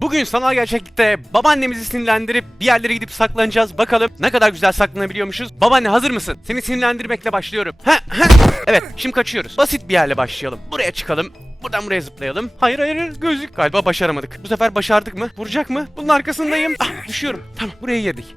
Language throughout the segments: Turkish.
Bugün sanal gerçeklikte babaannemizi sinirlendirip bir yerlere gidip saklanacağız. Bakalım ne kadar güzel saklanabiliyormuşuz. Babaanne hazır mısın? Seni sinirlendirmekle başlıyorum. Ha, ha. Evet şimdi kaçıyoruz. Basit bir yerle başlayalım. Buraya çıkalım. Buradan buraya zıplayalım. Hayır hayır gözlük. Galiba başaramadık. Bu sefer başardık mı? Vuracak mı? Bunun arkasındayım. Ah düşüyorum. Tamam buraya girdik.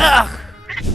Ah!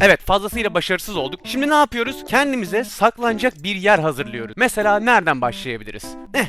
Evet fazlasıyla başarısız olduk. Şimdi ne yapıyoruz? Kendimize saklanacak bir yer hazırlıyoruz. Mesela nereden başlayabiliriz? Eh,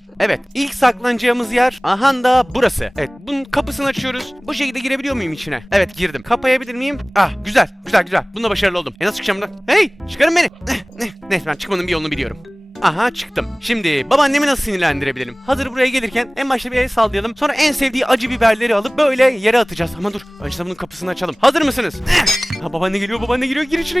Evet, ilk saklanacağımız yer aha da burası. Evet, bunun kapısını açıyoruz. Bu şekilde girebiliyor muyum içine? Evet, girdim. Kapayabilir miyim? Ah, güzel, güzel, güzel. Bunda başarılı oldum. E nasıl çıkacağım buradan? Hey, çıkarın beni. Eh, eh. Neyse ben çıkmanın bir yolunu biliyorum. Aha çıktım. Şimdi babaannemi nasıl sinirlendirebilirim? Hazır buraya gelirken en başta bir el sallayalım. Sonra en sevdiği acı biberleri alıp böyle yere atacağız. Ama dur. Önce bunun kapısını açalım. Hazır mısınız? Eh. Ha, babaanne geliyor, babaanne geliyor. Gir içine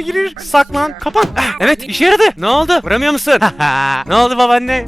gir. Saklan, kapan. Ah, evet, işe yaradı. Ne oldu? Vuramıyor musun? ne oldu babaanne?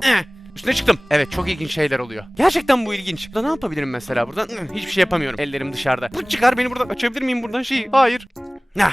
Üstüne çıktım. Evet çok ilginç şeyler oluyor. Gerçekten bu ilginç. Burada ne yapabilirim mesela buradan? Hiçbir şey yapamıyorum. Ellerim dışarıda. Bu çıkar beni buradan. Açabilir miyim buradan şeyi? Hayır. Nah.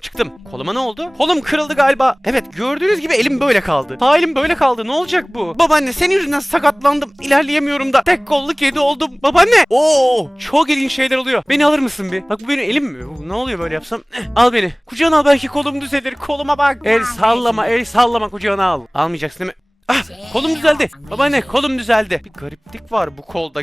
Çıktım. Koluma ne oldu? Kolum kırıldı galiba. Evet gördüğünüz gibi elim böyle kaldı. Sağ elim böyle kaldı. Ne olacak bu? Babaanne senin yüzünden sakatlandım. İlerleyemiyorum da. Tek kollu kedi oldum. Babaanne. Oo çok ilginç şeyler oluyor. Beni alır mısın bir? Bak bu benim elim mi? Ne oluyor böyle yapsam? Al beni. Kucağına al belki kolum düzelir. Koluma bak. El sallama el sallama kucağına al. Almayacaksın değil mi? Ah kolum düzeldi. Babaanne kolum düzeldi. Bir gariplik var bu kolda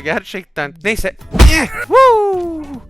gerçekten. Neyse. Eh.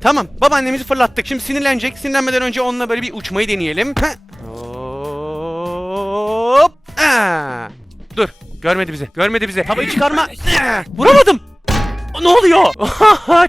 Tamam babaannemizi fırlattık. Şimdi sinirlenecek. Sinirlenmeden önce onunla böyle bir uçmayı deneyelim. Hop. Ah. Dur. Görmedi bizi. Görmedi bizi. Havayı çıkarma. Ah. Vuramadım. Ne oluyor?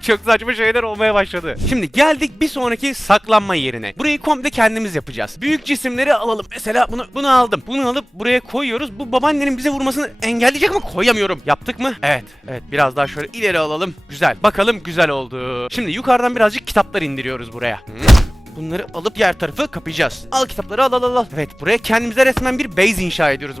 Çok saçma şeyler olmaya başladı. Şimdi geldik bir sonraki saklanma yerine. Burayı komple kendimiz yapacağız. Büyük cisimleri alalım. Mesela bunu bunu aldım. Bunu alıp buraya koyuyoruz. Bu babaannenin bize vurmasını engelleyecek mi? Koyamıyorum. Yaptık mı? Evet. Evet biraz daha şöyle ileri alalım. Güzel. Bakalım güzel oldu. Şimdi yukarıdan birazcık kitaplar indiriyoruz buraya. Hı. Bunları alıp diğer tarafı kapayacağız. Al kitapları al al al. al. Evet buraya kendimize resmen bir base inşa ediyoruz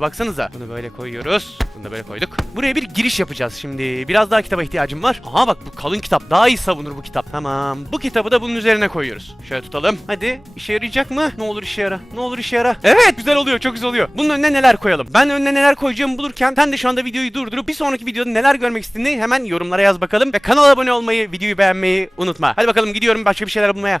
baksanıza. Bunu böyle koyuyoruz. Bunu da böyle koyduk. Buraya bir giriş yapacağız şimdi. Biraz daha kitaba ihtiyacım var. Aha bak bu kalın kitap. Daha iyi savunur bu kitap. Tamam. Bu kitabı da bunun üzerine koyuyoruz. Şöyle tutalım. Hadi işe yarayacak mı? Ne olur işe yara. Ne olur işe yara. Evet güzel oluyor çok güzel oluyor. Bunun önüne neler koyalım? Ben önüne neler koyacağımı bulurken sen de şu anda videoyu durdurup bir sonraki videoda neler görmek istediğini hemen yorumlara yaz bakalım. Ve kanala abone olmayı, videoyu beğenmeyi unutma. Hadi bakalım gidiyorum başka bir şeyler bulmaya.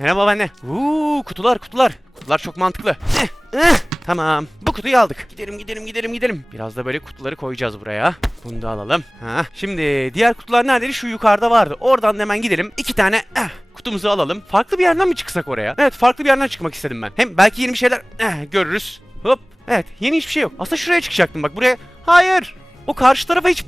Merhaba anne. Uuu kutular kutular. Kutular çok mantıklı. Eh, eh. Tamam. Bu kutuyu aldık. Gidelim gidelim gidelim gidelim. Biraz da böyle kutuları koyacağız buraya. Bunu da alalım. Ha. Şimdi diğer kutular neredeydi? Şu yukarıda vardı. Oradan da hemen gidelim. İki tane eh, kutumuzu alalım. Farklı bir yerden mi çıksak oraya? Evet farklı bir yerden çıkmak istedim ben. Hem belki yeni bir şeyler eh, görürüz. Hop. Evet yeni hiçbir şey yok. Aslında şuraya çıkacaktım bak buraya. Hayır. O karşı tarafa hiç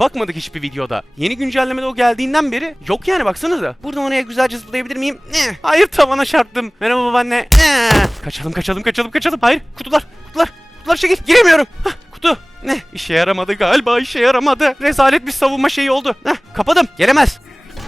bakmadık hiçbir videoda. Yeni güncellemede o geldiğinden beri yok yani baksanıza. Buradan oraya güzelce zıplayabilir miyim? Eh, Hayır tavana çarptım. Merhaba babaanne. Eh. Kaçalım kaçalım kaçalım kaçalım. Hayır kutular kutular kutular çekil giremiyorum. Hah, kutu. Ne işe yaramadı galiba işe yaramadı. Rezalet bir savunma şeyi oldu. Heh, kapadım gelemez.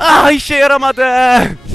Ah işe yaramadı.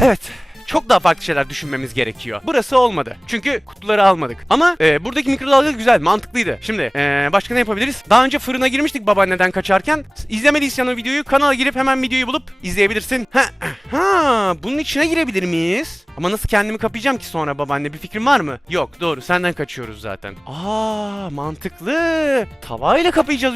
Evet çok daha farklı şeyler düşünmemiz gerekiyor. Burası olmadı. Çünkü kutuları almadık. Ama e, buradaki mikrodalga güzel, mantıklıydı. Şimdi e, başka ne yapabiliriz? Daha önce fırına girmiştik babaanneden kaçarken. İzlemediysen o videoyu kanala girip hemen videoyu bulup izleyebilirsin. Ha, ha bunun içine girebilir miyiz? Ama nasıl kendimi kapayacağım ki sonra babaanne? Bir fikrin var mı? Yok doğru senden kaçıyoruz zaten. Aa mantıklı. Tavayla kapayacağız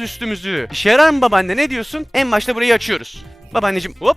üstümüzü. İşe yarar mı babaanne ne diyorsun? En başta burayı açıyoruz. Babaanneciğim hop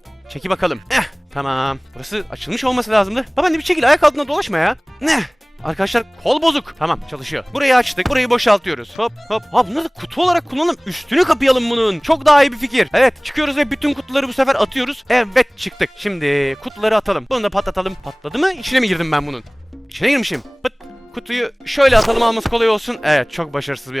Çeki bakalım. Eh, tamam. Burası açılmış olması lazımdı. Babaanne bir çekil ayak altında dolaşma ya. Ne? Arkadaşlar kol bozuk. Tamam çalışıyor. Burayı açtık. Burayı boşaltıyoruz. Hop hop. Ha bunları da kutu olarak kullanalım. Üstünü kapayalım bunun. Çok daha iyi bir fikir. Evet çıkıyoruz ve bütün kutuları bu sefer atıyoruz. Evet çıktık. Şimdi kutuları atalım. Bunu da patlatalım. Patladı mı? İçine mi girdim ben bunun? İçine girmişim. Pıt. Kutuyu şöyle atalım alması kolay olsun. Evet çok başarısız bir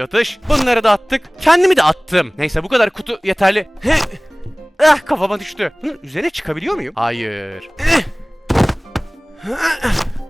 atış. Bunları da attık. Kendimi de attım. Neyse bu kadar kutu yeterli. Ah kafama düştü. Bunun üzerine çıkabiliyor muyum? Hayır.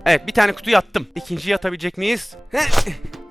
Evet bir tane kutuyu attım. İkinciyi atabilecek miyiz?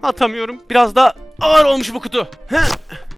Atamıyorum. Biraz daha ağır olmuş bu kutu.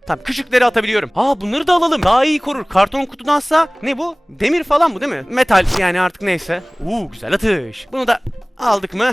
Tamam küçükleri atabiliyorum. Aa bunları da alalım. Daha iyi korur. Karton kutudansa ne bu? Demir falan bu değil mi? Metal yani artık neyse. Uuu güzel atış. Bunu da aldık mı?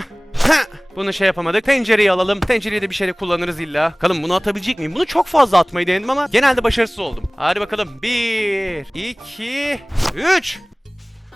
Bunu şey yapamadık. Tencereyi alalım. Tencereyi de bir şeyle kullanırız illa. Bakalım bunu atabilecek miyim? Bunu çok fazla atmayı denedim ama genelde başarısız oldum. Hadi bakalım. Bir, iki, üç.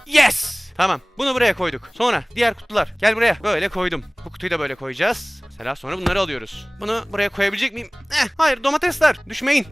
Yes! Tamam. Bunu buraya koyduk. Sonra diğer kutular. Gel buraya. Böyle koydum. Bu kutuyu da böyle koyacağız. Mesela sonra bunları alıyoruz. Bunu buraya koyabilecek miyim? Eh, hayır domatesler. Düşmeyin.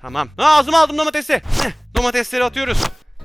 Tamam. Ha, ağzıma aldım domatesi. Eh, domatesleri atıyoruz.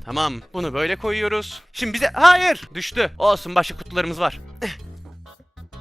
Tamam. Bunu böyle koyuyoruz. Şimdi bize... Hayır! Düştü. Olsun başka kutularımız var. Eh.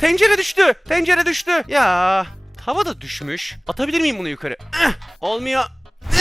Tencere düştü. Tencere düştü. Ya tava da düşmüş. Atabilir miyim bunu yukarı? Eh. Olmuyor.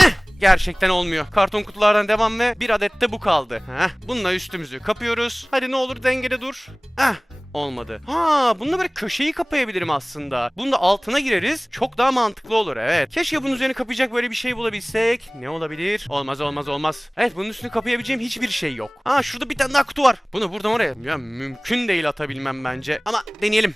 Eh. Gerçekten olmuyor. Karton kutulardan devam ve bir adet de bu kaldı. Heh. Bununla üstümüzü kapıyoruz. Hadi ne olur dengede dur. Ah. Olmadı. Ha, bununla böyle köşeyi kapayabilirim aslında. Bunu da altına gireriz. Çok daha mantıklı olur evet. Keşke bunun üzerine kapayacak böyle bir şey bulabilsek. Ne olabilir? Olmaz olmaz olmaz. Evet bunun üstüne kapayabileceğim hiçbir şey yok. Aa şurada bir tane daha kutu var. Bunu buradan oraya. Ya mümkün değil atabilmem bence. Ama deneyelim.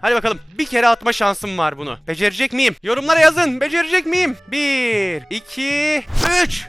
Hadi bakalım. Bir kere atma şansım var bunu. Becerecek miyim? Yorumlara yazın. Becerecek miyim? Bir, iki, üç.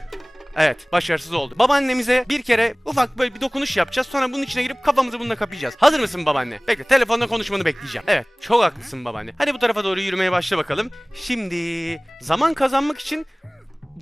Evet başarısız oldu. Babaannemize bir kere ufak böyle bir dokunuş yapacağız. Sonra bunun içine girip kafamızı bununla kapayacağız. Hazır mısın babaanne? Bekle telefonda konuşmanı bekleyeceğim. Evet çok haklısın babaanne. Hadi bu tarafa doğru yürümeye başla bakalım. Şimdi zaman kazanmak için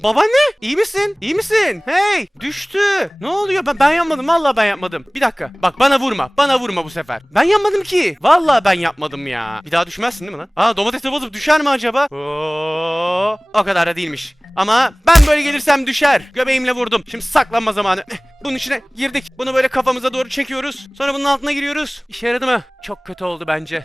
Babaanne iyi misin? İyi misin? Hey düştü. Ne oluyor? Ben, ben yapmadım. Vallahi ben yapmadım. Bir dakika. Bak bana vurma. Bana vurma bu sefer. Ben yapmadım ki. Vallahi ben yapmadım ya. Bir daha düşmezsin değil mi lan? Aa domatese bozup düşer mi acaba? Oo, o kadar da değilmiş. Ama ben böyle gelirsem düşer. Göbeğimle vurdum. Şimdi saklanma zamanı. Eh, Bunun içine girdik. Bunu böyle kafamıza doğru çekiyoruz. Sonra bunun altına giriyoruz. İşe yaradı mı? Çok kötü oldu bence.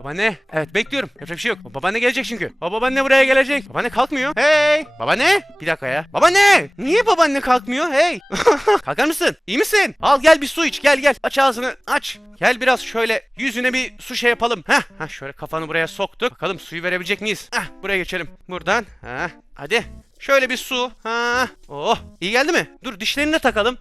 Babaanne. Evet bekliyorum. Yapacak bir şey yok. Babaanne gelecek çünkü. O babaanne buraya gelecek. Babaanne kalkmıyor. Hey. Babaanne. Bir dakika ya. Babaanne. Niye babaanne kalkmıyor? Hey. Kalkar mısın? İyi misin? Al gel bir su iç. Gel gel. Aç ağzını. Aç. Gel biraz şöyle yüzüne bir su şey yapalım. Heh. Heh şöyle kafanı buraya soktuk. Bakalım suyu verebilecek miyiz? Heh. Buraya geçelim. Buradan. Heh. Hadi. Şöyle bir su. Ha. Oh. iyi geldi mi? Dur dişlerini de takalım.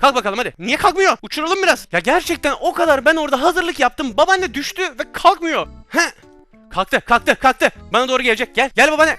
Kalk bakalım hadi. Niye kalkmıyor? Uçuralım biraz. Ya gerçekten o kadar ben orada hazırlık yaptım. Babaanne düştü ve kalkmıyor. Heh. Kalktı, kalktı, kalktı. Bana doğru gelecek. Gel, gel babaanne.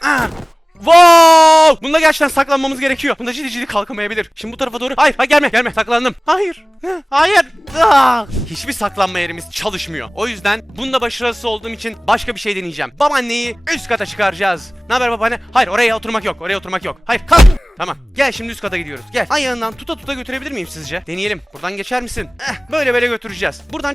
Ha. Wow! Bunda gerçekten saklanmamız gerekiyor. Bunda ciddi ciddi kalkamayabilir. Şimdi bu tarafa doğru. Hayır, hayır gelme, gelme. Saklandım. Hayır. Hayır. Ah! Hiçbir saklanma yerimiz çalışmıyor. O yüzden bunda başarısız olduğum için başka bir şey deneyeceğim. Babaanneyi üst kata çıkaracağız. Ne haber babaanne? Hayır, oraya oturmak yok. Oraya oturmak yok. Hayır, kalk. Tamam. Gel şimdi üst kata gidiyoruz. Gel. Ayağından tuta tuta götürebilir miyim sizce? Deneyelim. Buradan geçer misin? Eh, böyle böyle götüreceğiz. Buradan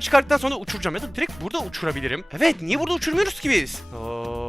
çıkarttıktan sonra uçuracağım ya da direkt burada uçurabilirim. Evet, niye burada uçurmuyoruz ki biz? Oo.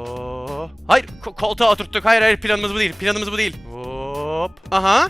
Hayır, ko- koltuğa oturttuk. Hayır hayır planımız bu değil. Planımız bu değil. Hop. Aha.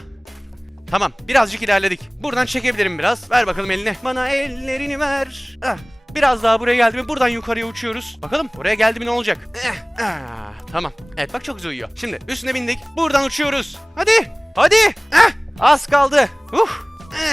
Tamam, birazcık ilerledik. Buradan çekebilirim biraz. Ver bakalım eline. Bana ellerini ver. Ah. Biraz daha buraya geldi mi buradan yukarıya uçuyoruz. Bakalım buraya geldi mi ne olacak? Eh, ah, tamam. Evet bak çok güzel uyuyor. Şimdi üstüne bindik. Buradan uçuyoruz. Hadi. Hadi. Eh, az kaldı. Uh.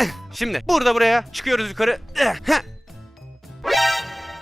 Eh. Şimdi burada buraya çıkıyoruz yukarı. Eh, heh.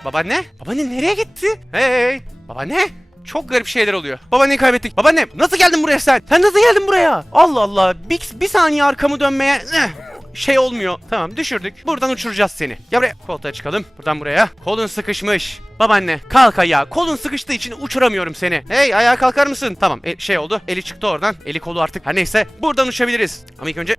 Babaanne? Babaanne nereye gitti? Hey! Babaanne? Çok garip şeyler oluyor. Babaanneyi kaybettik. Babaanne nasıl geldin buraya sen? Sen nasıl geldin buraya? Allah Allah. Bir, bir saniye arkamı dönmeye eh, şey olmuyor. Tamam düşürdük. Buradan uçuracağız seni. Gel buraya. Koltuğa çıkalım. Buradan buraya. Kolun sıkışmış. Babaanne kalk ayağa. Kolun sıkıştığı için uçuramıyorum seni. Hey ayağa kalkar mısın? Tamam e, şey oldu. Eli çıktı oradan. Eli kolu artık. Her neyse. Buradan uçabiliriz. Ama ilk önce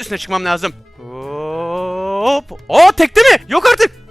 üstüne çıkmam lazım. Hop. Aa tekte mi? Yok artık.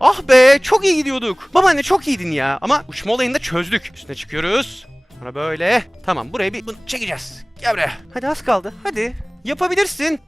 Ah be çok iyi gidiyorduk. Babaanne çok iyiydin ya. Ama uçma olayını da çözdük. Üstüne çıkıyoruz. Sonra böyle. Tamam buraya bir bunu çekeceğiz. Gel buraya. Hadi az kaldı. Hadi. Yapabilirsin.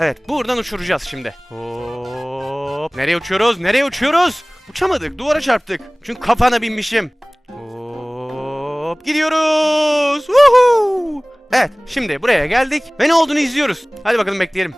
Evet buradan uçuracağız şimdi. Hop. Nereye uçuyoruz? Nereye uçuyoruz? Uçamadık. Duvara çarptık. Çünkü kafana binmişim. Hop. Gidiyoruz. Woohoo. Evet şimdi buraya geldik ve ne olduğunu izliyoruz. Hadi bakalım bekleyelim.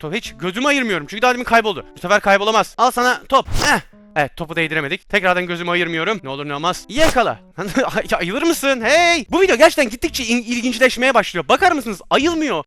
Top hiç gözümü ayırmıyorum çünkü daha demin kayboldu. Bu sefer kaybolamaz. Al sana top. Heh. Evet topu değdiremedik. Tekrardan gözümü ayırmıyorum. Ne olur ne olmaz. Yakala. Ya, Ayılır mısın? Hey! Bu video gerçekten gittikçe in- ilginçleşmeye başlıyor. Bakar mısınız? Ayılmıyor.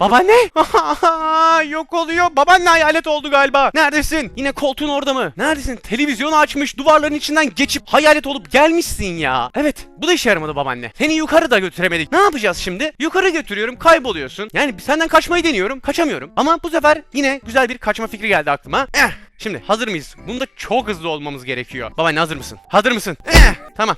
Babaanne? Yok oluyor. Babaanne hayalet oldu galiba. Neredesin? Yine koltuğun orada mı? Neredesin? Televizyonu açmış duvarların içinden geçip hayalet olup gelmişsin ya. Evet bu da işe yaramadı babaanne. Seni yukarı da götüremedik. Ne yapacağız şimdi? Yukarı götürüyorum kayboluyorsun. Yani senden kaçmayı deniyorum. Kaçamıyorum. Ama bu sefer yine güzel bir kaçma fikri geldi aklıma. Eh. Şimdi hazır mıyız? Bunda çok hızlı olmamız gerekiyor. Babaanne hazır mısın? Hazır mısın? Eh. Tamam.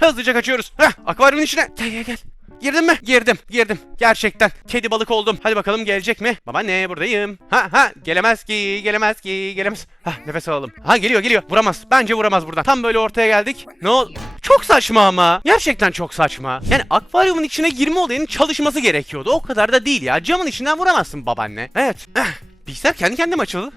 Hızlıca kaçıyoruz. Heh. Akvaryumun içine. Gel gel gel. Girdin mi? Girdim, girdim. Gerçekten kedi balık oldum. Hadi bakalım gelecek mi? Babaanne buradayım. Ha ha gelemez ki, gelemez ki, gelemez. Ha nefes alalım. Ha geliyor, geliyor. Vuramaz. Bence vuramaz buradan. Tam böyle ortaya geldik. Ne ol? Çok saçma ama. Gerçekten çok saçma. Yani akvaryumun içine girme olayının çalışması gerekiyordu. O kadar da değil ya. Camın içinden vuramazsın babaanne. Evet. Eh. Bilgisayar kendi kendine mi açıldı?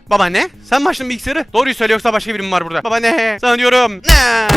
Babaanne sen mi açtın bilgisayarı? Doğruyu söyle yoksa başka biri mi var burada? Babaanne sana diyorum. Ne?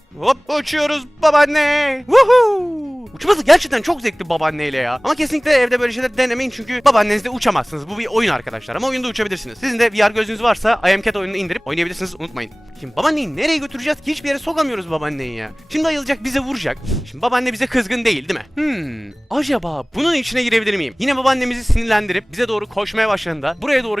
Hop uçuyoruz babaanne. Woohoo! Uçması gerçekten çok zevkli babaanneyle ya. Ama kesinlikle evde böyle şeyler denemeyin çünkü babaannenizle uçamazsınız. Bu bir oyun arkadaşlar ama oyunda uçabilirsiniz. Sizin de VR gözünüz varsa I Am Cat oyununu indirip oynayabilirsiniz unutmayın. Şimdi babaanneyi nereye götüreceğiz ki hiçbir yere sokamıyoruz babaanneyi ya. Şimdi ayılacak bize vuracak. Şimdi babaanne bize kızgın değil değil mi? Hmm. Acaba bunun içine girebilir miyim? Yine babaannemizi sinirlendirip bize doğru koşmaya başladığında buraya doğru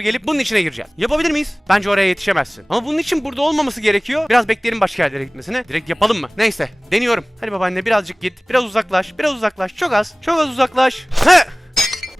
gelip bunun içine gireceğiz. Yapabilir miyiz? Bence oraya yetişemezsin. Ama bunun için burada olmaması gerekiyor. Biraz bekleyelim başka yerlere gitmesini. Direkt yapalım mı? Neyse. Deniyorum. Hadi babaanne birazcık git. Biraz uzaklaş. Biraz uzaklaş. Çok az. Çok az uzaklaş.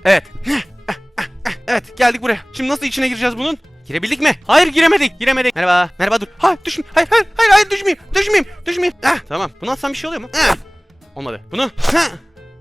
Evet. Evet geldik buraya. Şimdi nasıl içine gireceğiz bunun? Girebildik mi? Hayır giremedik. Giremedik. Merhaba. Merhaba dur. Hayır düşme. Hayır hayır hayır hayır düşmeyeyim. Düşmeyeyim. Düşmeyeyim. Heh, tamam. Bunu atsam bir şey oluyor mu? Heh. Olmadı. Bunu. Heh.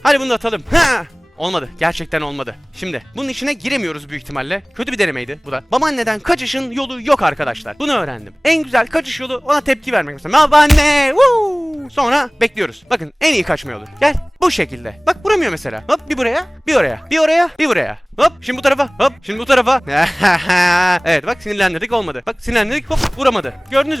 Hadi bunu da atalım. Heh. Olmadı. Gerçekten olmadı. Şimdi bunun içine giremiyoruz büyük ihtimalle. Kötü bir denemeydi bu da. Babaanneden kaçışın yolu yok arkadaşlar. Bunu öğrendim. En güzel kaçış yolu ona tepki vermek mesela. Babaanne! Woo! Sonra bekliyoruz. Bakın en iyi kaçma yolu. Gel. Bu şekilde. Bak vuramıyor mesela. Hop bir buraya, bir oraya, bir oraya, bir buraya. Hop şimdi bu tarafa, hop şimdi bu tarafa. evet bak sinirlendirdik olmadı. Bak sinirlendirdik hop vuramadı. Gördünüz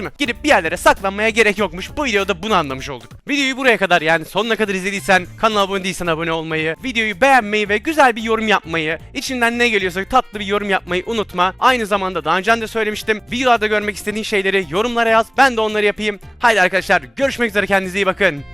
mü? Gidip bir yerlere saklanmaya gerek yokmuş. Bu videoda bunu anlamış olduk. Videoyu buraya kadar yani sonuna kadar izlediysen kanala abone değilsen abone olmayı, videoyu beğenmeyi ve güzel bir yorum yapmayı, içinden ne geliyorsa tatlı bir yorum yapmayı unutma. Aynı zamanda daha önce de söylemiştim. Videolarda görmek istediğin şeyleri yorumlara yaz. Ben de onları yapayım. Haydi arkadaşlar görüşmek üzere kendinize iyi bakın.